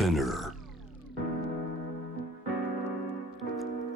Spinner.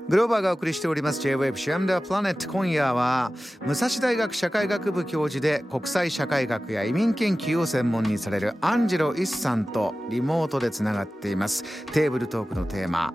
グローバーがお送りしております J-Wave シアムダープラネット今夜は武蔵大学社会学部教授で国際社会学や移民研究を専門にされるアンジェロ・イスさんとリモートでつながっています。テーブルトークのテーマ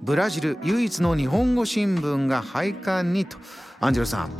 ブラジル唯一の日本語新聞が廃刊にと。アンジェロさん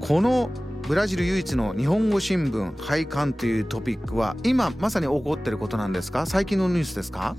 このブラジル唯一の日本語新聞廃刊というトピックは今まさに起こっていることなんですか？最近のニュースですか？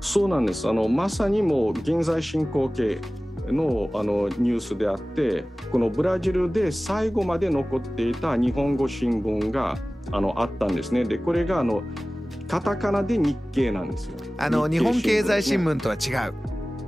そうなんです。あのまさにもう現在進行形のあのニュースであってこのブラジルで最後まで残っていた日本語新聞があのあったんですね。でこれがあのカタカナで日経なんですよ。あの日本経済新聞とは違う。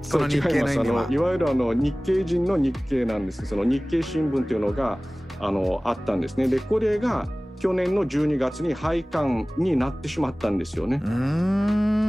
その日経の意味は。いわゆるあの日系人の日経なんですその日経新聞というのがあのあったんですねでこれが去年の12月に廃刊になってしまったんですよね。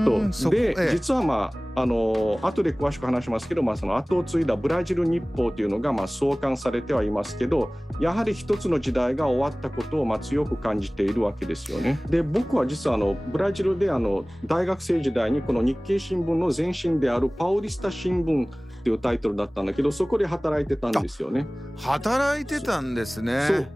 とで、ええ、実はまああの後で詳しく話しますけど、まあ、その後を継いだブラジル日報というのがまあ創刊されてはいますけどやはり一つの時代が終わったことをまあ強く感じているわけですよね。で僕は実はあのブラジルであの大学生時代にこの日経新聞の前身であるパウリスタ新聞っていうタイトルだったんだけどそこで働いてたんですよね。働いてたんですね。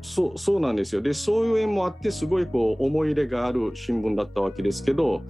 そうそうなんですよ。でそういう縁もあってすごいこう思い入れがある新聞だったわけですけど。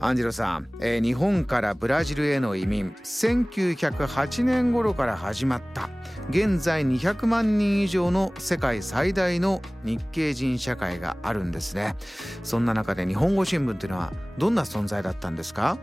アンジェロさん、えー、日本からブラジルへの移民1908年頃から始まった現在200万人以上の世界最大の日系人社会があるんですねそんな中で日本語新聞というのはどんな存在だったんですか？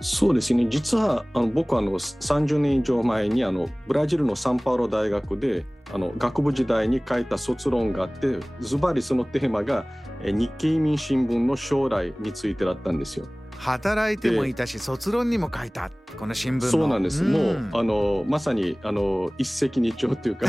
そうですね。実はあの僕はあの30年以上前にあのブラジルのサンパウロ大学であの学部時代に書いた卒論があってズバリそのテーマが日経移民新聞の将来についてだったんですよ。働いてもいたし卒論にも書いたこの新聞そうなんです、うん、もうあのまさにあの一石二鳥というか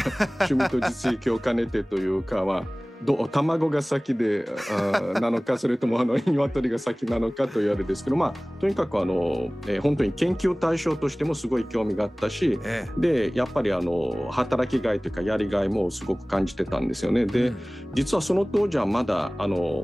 趣味と実益を兼ねてというかまあど卵が先であなのかそれともあの鶏が先なのかというあれですけどまあとにかくあの、えー、本当に研究対象としてもすごい興味があったし、ええ、でやっぱりあの働きがいというかやりがいもすごく感じてたんですよね。で、うん、実はその当時はまだあの、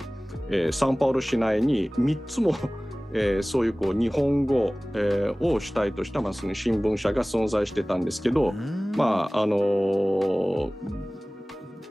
えー、サンパウロ市内に3つもえー、そういうこう日本語、えー、を主体とした、まあ、その新聞社が存在してたんですけど、まああのー、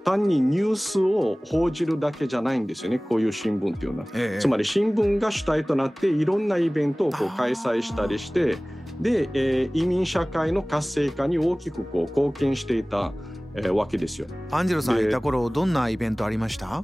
単にニュースを報じるだけじゃないんですよねこういう新聞っていうのは、ええ、つまり新聞が主体となっていろんなイベントをこう開催したりしてで、えー、移民社会の活性化に大きくこう貢献していた、えー、わけですよ。アンジェロさんいた頃どんなイベントありました？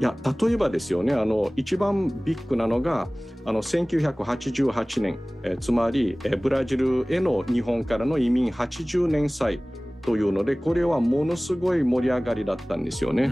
いや例えばですよねあの一番ビッグなのがあの1988年、えつまり、えブラジルへの日本からの移民80年祭というのでこれはものすごい盛り上がりだったんですよね。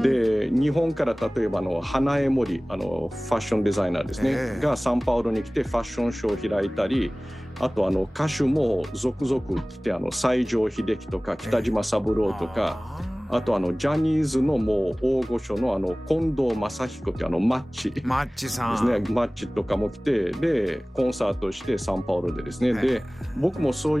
で日本から例えばの花江森あのファッションデザイナーですね、えー、がサンパウロに来てファッションショーを開いたりあとあの歌手も続々来てあの西城秀樹とか北島三郎とか。えーあとあのジャニーズのもう大御所のあの近藤正彦ってあのマッチ。マッチさん。ですね。マッチとかも来てでコンサートしてサンパウロでですね。で僕もそう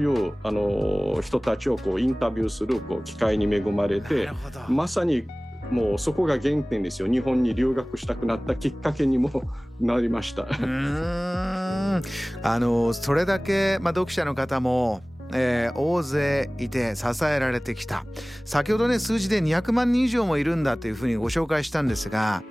いうあの人たちをこうインタビューするこう機会に恵まれてまさにもうそこが原点ですよ。日本に留学したくなったきっかけにもなりました。うん。あのそれだけ、まあ、読者の方もえー、大勢いて支えられてきた。先ほどね数字で200万人以上もいるんだというふうにご紹介したんですが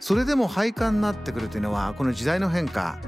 それでも廃刊になってくるというのはこの時代の変化。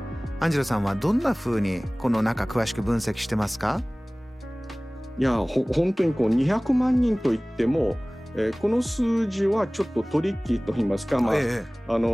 アンジェロさんはどんなふうにこの中詳しく分析してますか？いや本当にこう200万人といってもえー、この数字はちょっとトリッキーと言いますか、まあ、ええ、あの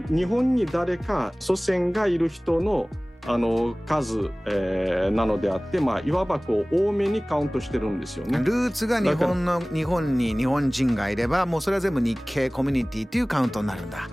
ー、日本に誰か祖先がいる人のあの数、えー、なのであって、まあ、いわばこう多めにカウントしてるんですよね。ルーツが日本の日本に日本人がいればもうそれは全部日系コミュニティっていうカウントになるんだ。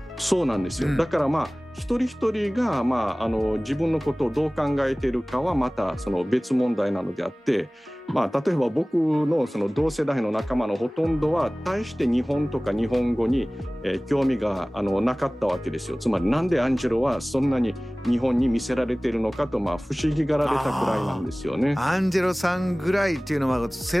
そうなんですよ、うん、だからまあ一人一人が、まあ、あの自分のことをどう考えているかはまたその別問題なのであって、まあ、例えば僕のその同世代の仲間のほとんどは大して日本とか日本語に、えー、興味があのなかったわけですよ。つまりなんでアンジェロはそんなに日本に見せられているのかと、まあ、不思議がられたくらいなんですよね。アンジェロさんぐらいっていうのは世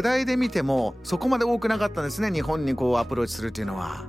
代で見てもそこまで多くなかったんですね。日本にこうアプローチするっていうのは。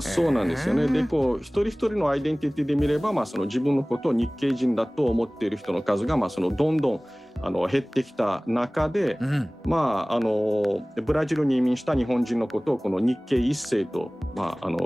そうなんですよね。でこう一人一人のアイデンティティで見れば、まあ、その自分のことを日系人だと思っている人の数が、まあ、そのどんどんあの減ってきた中で、うん、まあ、あのブラジルに移民した日本人のことをこの日系一世と、まあ、あの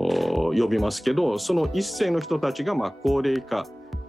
呼びますけどその一世の人たちがまあ高齢化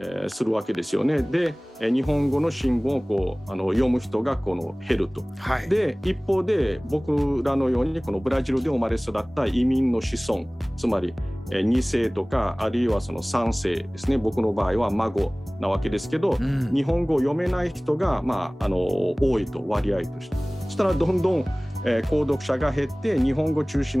えー、するわけですよね。で、え日本語の新聞をこうあの読む人がこの減ると。はい、で一方で僕らのようにこのブラジルで生まれ育った移民の子孫つまり、え2世とかあるいはその3世ですね僕の場合は孫なわけですけど、うん、日本語を読めない人が、まあ、あの多いと割合として。そしたらどんどんえー、購読者が減って日本語中心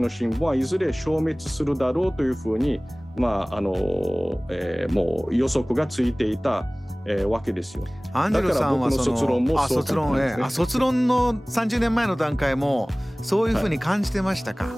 の新聞はいずれ消滅するだろうというふうにまああのえー、もう予測がついていた、えー、わけですよ。アンジェルさんはその卒論もそう卒論、ね、あ卒論の30年前の段階もそういうふうに感じてましたか、はい、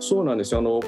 そうなんですよ。あの、え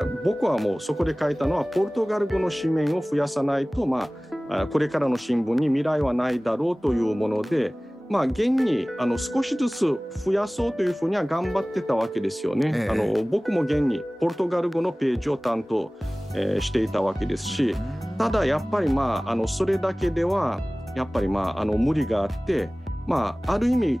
ー、僕はもうそこで書いたのはポルトガル語の紙面を増やさないと、まあ、これからの新聞に未来はないだろうというもので、まあ、現にあの少しずつ増やそうというふうには頑張ってたわけですよね。ええ、あの僕も現にポルトガル語のページを担当、えー、していたわけですしただやっぱり、まあ、あのそれだけではやっぱり、まあ、あの無理があって。まあ、ある意味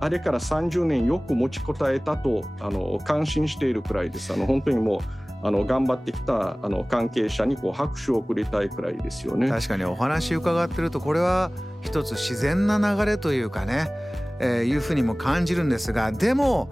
あれから30年よく持ちこたえたとあの感心しているくらいです。あの本当にもうあの頑張ってきたあの関係者にこう拍手を送りたいくらいですよね。確かにお話伺ってるとこれは一つ自然な流れというかね、えー、いうふうにも感じるんですがでも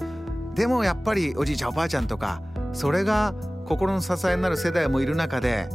でもやっぱりおじいちゃんおばあちゃんとかそれが心の支えになる世代もいる中で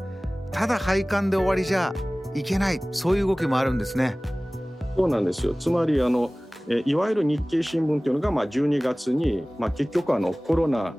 ただ配管で終わりじゃいけないそういう動きもあるんですね。そうなんですよつまりあのいわゆる日経新聞というのがまあ12月に、まあ、結局あのコロナ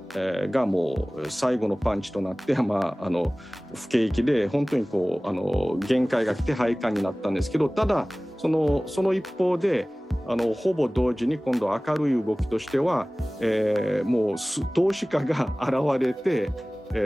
がもう最後のパンチとなって、まあ、あの不景気で本当にこうあの限界が来て廃刊になったんですけどただそのその一方であのほぼ同時に今度明るい動きとしては、えー、もう投資家が現れて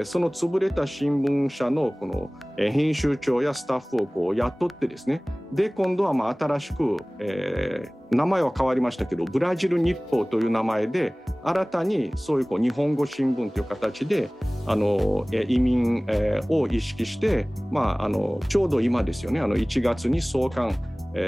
その潰れた新聞社のこの編集長やスタッフをこう雇ってですねで今度はまあ新しく、えー、名前は変わりましたけどブラジル日報という名前で新たにそういうこう日本語新聞という形であの移民、を意識して、まあ、あのちょうど今ですよねあの1月に創刊、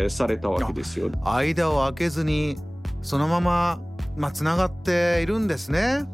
されたわけですよ。間を空けずにそのまままあ、つながっているんですね。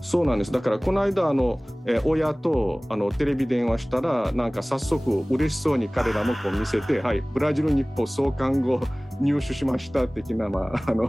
そうなんです。だからこの間あの、え親とあのテレビ電話したらなんか早速嬉しそうに彼らもこう見せて「はいブラジル日報創刊後入手しました」的な、まあ、あの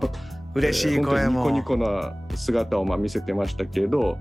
嬉しい声も、えー、ニコニコな姿をまあ見せてましたけど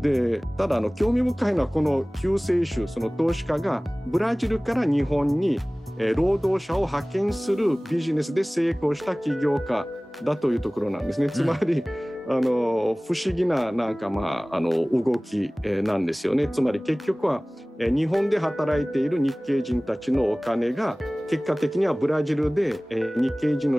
でただあの興味深いのはこの救世主その投資家がブラジルから日本にえ労働者を派遣するビジネスで成功した起業家だというところなんですね。つまり、うん、あの不思議ななんかまああの動き、なんですよね。つまり結局は、日本で働いている日系人たちのお金が結果的にはブラジルで、え日系人の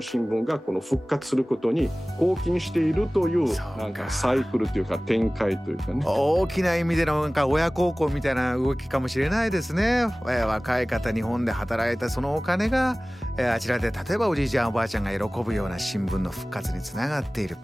新聞がこの復活することに貢献しているというなんかサイクルというか展開というかね。大きな意味でのなんか親孝行みたいな動きかもしれないですね、え若い方日本で働いたそのお金が、えあちらで例えばおじいちゃんおばあちゃんが喜ぶような新聞の復活につながっている。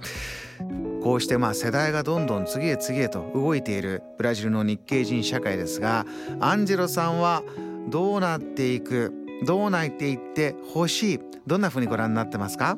こうしてまあ世代がどんどん次へ次へと動いているブラジルの日系人社会ですがアンジェロさんはどうなっていくどうなっていってほしい？どんなふうにご覧になってますか？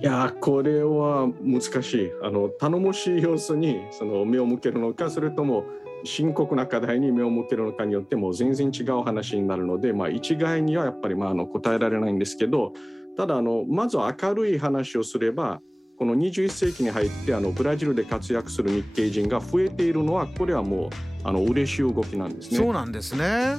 いやこれは難しい。あの頼もしい様子にその目を向けるのかそれとも深刻な課題に目を向けるのかによっても全然違う話になるので、まあ、一概にはやっぱりまああの答えられないんですけどただあのまず明るい話をすればこの21世紀に入ってあのブラジルで活躍する日系人が増えているのはこれはもうあの嬉しい動きなんですね。そうなんですね。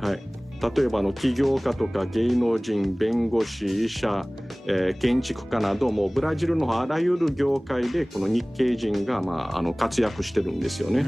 はい例えばの起業家とか芸能人弁護士医者、えー、建築家などもブラジルのあらゆる業界でこの日系人が、まあ、あの活躍してるんですよね。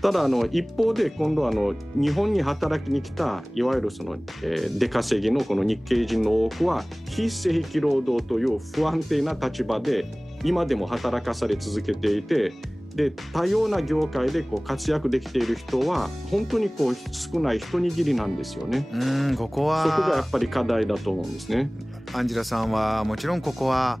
ただあの一方で今度あの日本に働きに来たいわゆるその、えー、出稼ぎのこの日系人の多くは非正規労働という不安定な立場で今でも働かされ続けていてで多様な業界でこう活躍できている人は本当にこう少ない一握りなんですよね。うんここはそこがやっぱり課題だと思うんですね。アンジェラさんはもちろんここは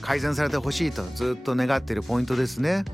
改善されてほしいとずっと願っているポイントですね。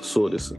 そうです。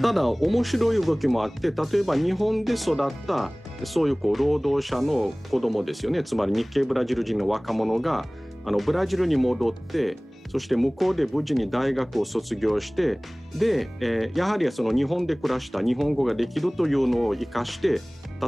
ただ面白い動きもあって例えば日本で育ったそういうこう労働者の子供ですよねつまり日系ブラジル人の若者があのブラジルに戻ってそして向こうで無事に大学を卒業してで、えー、やはりその日本で暮らした日本語ができるというのを生かして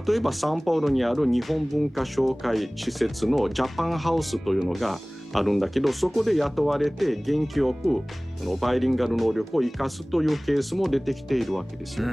例えばサンパウロにある日本文化紹介施設のジャパンハウスというのがあるんだけどそこで雇われて元気よくあのバイリンガル能力を生かすというケースも出てきているわけですよ。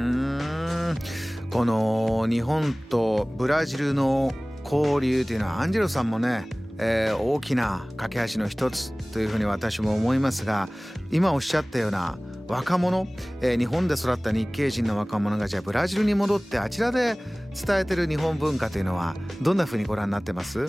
この日本とブラジルの交流というのはアンジェロさんもね、えー、大きな架け橋の一つというふうに私も思いますが今おっしゃったような若者、えー、日本で育った日系人の若者がじゃあブラジルに戻ってあちらで伝えてる日本文化というのはどんなふうにご覧になってます？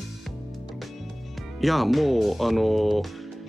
いやもうあの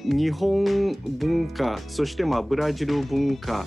日本文化そしてまあブラジル文化、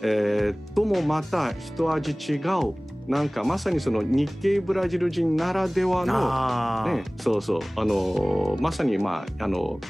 えー、ともまた一味違うなんかまさにその日系ブラジル人ならではの、ね、そうそう。あのまさにまああの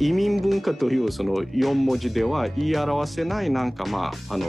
移民文化というその4文字では言い表せないなんかまああの、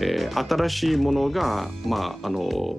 えー、新しいものがまああの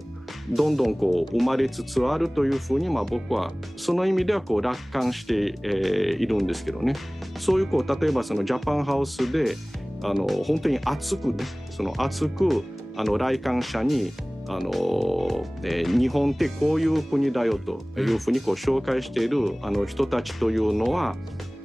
どんどんこう生まれつつあるというふうに、まあ、僕はその意味ではこう楽観して、えー、いるんですけどね。そういうこう例えばそのジャパンハウスであの本当に熱くねその熱くあの来館者にあの、えー、日本ってこういう国だよというふうにこう紹介しているあの人たちというのは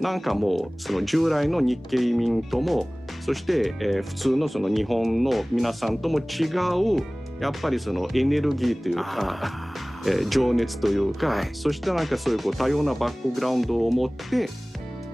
なんかもうその従来の日系移民ともそして、えー、普通のその日本の皆さんとも違うやっぱりそのエネルギーというか、えー、情熱というか、はい、そしてなんかそういうこう多様なバックグラウンドを持って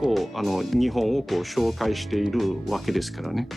こうあの日本をこう紹介しているわけですからね。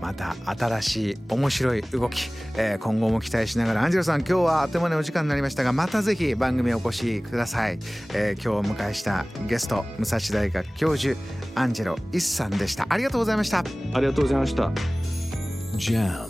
また新しい面白い動き、えー、今後も期待しながらアンジェロさん今日はあっという間にお時間になりましたがまたぜひ番組お越しください、えー、今日お迎えしたゲスト武蔵大学教授アンジェロ一さんでした。ありがとうございました。ありがとうございました。JAM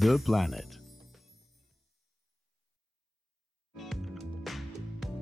The Planet